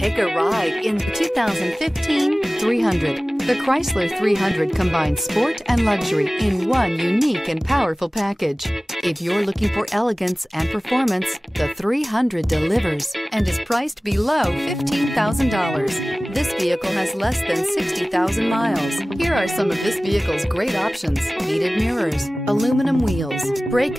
Take a ride in the 2015 300. The Chrysler 300 combines sport and luxury in one unique and powerful package. If you're looking for elegance and performance, the 300 delivers and is priced below $15,000. This vehicle has less than 60,000 miles. Here are some of this vehicle's great options. Heated mirrors, aluminum wheels, brake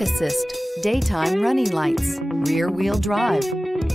assist, daytime running lights, rear wheel drive,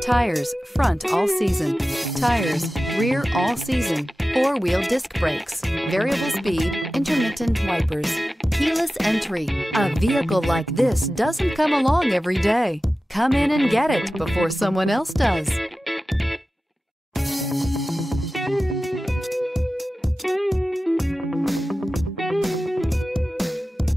tires, front all season, tires, rear all season, four-wheel disc brakes, variable speed, intermittent wipers, keyless entry. A vehicle like this doesn't come along every day. Come in and get it before someone else does.